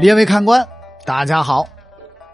列位看官，大家好，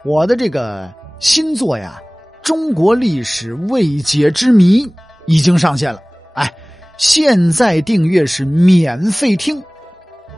我的这个新作呀《中国历史未解之谜》已经上线了。哎，现在订阅是免费听。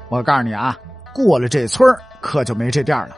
我告诉你啊，过了这村可就没这店了。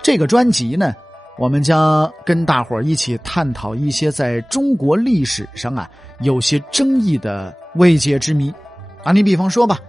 这个专辑呢，我们将跟大伙一起探讨一些在中国历史上啊有些争议的未解之谜。啊，你比方说吧，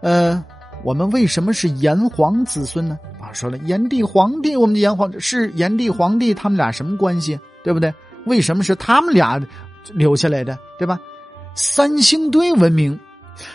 呃。我们为什么是炎黄子孙呢？啊，说了，炎帝、黄帝，我们的炎黄是炎帝、黄帝，他们俩什么关系？对不对？为什么是他们俩留下来的？对吧？三星堆文明，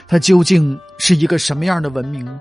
它究竟是一个什么样的文明？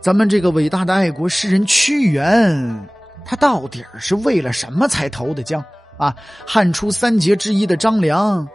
咱们这个伟大的爱国诗人屈原，他到底是为了什么才投的江？啊，汉初三杰之一的张良，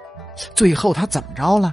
最后他怎么着了？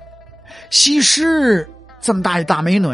西施这么大一大美女。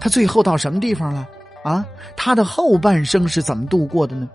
他最后到什么地方了？啊，他的后半生是怎么度过的呢？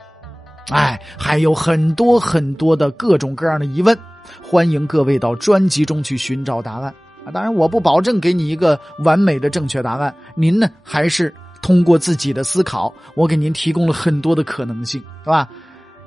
哎，还有很多很多的各种各样的疑问，欢迎各位到专辑中去寻找答案啊！当然，我不保证给你一个完美的正确答案，您呢还是通过自己的思考，我给您提供了很多的可能性，是吧？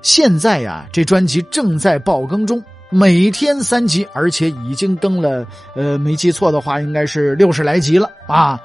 现在呀，这专辑正在爆更中，每天三集，而且已经更了，呃，没记错的话，应该是六十来集了啊！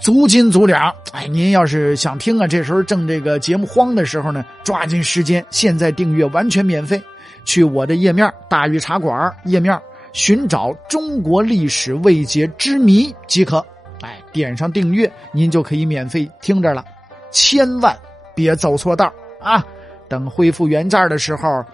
足斤足两，哎，您要是想听啊，这时候正这个节目荒的时候呢，抓紧时间，现在订阅完全免费，去我的页面“大禹茶馆”页面寻找中国历史未解之谜即可，哎，点上订阅，您就可以免费听着了，千万别走错道啊！等恢复原价的时候，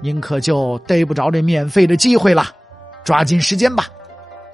您可就逮不着这免费的机会了，抓紧时间吧！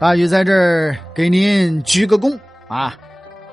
大禹在这儿给您鞠个躬啊！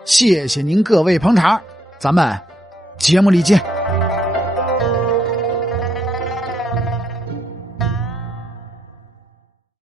谢谢您各位捧场，咱们节目里见。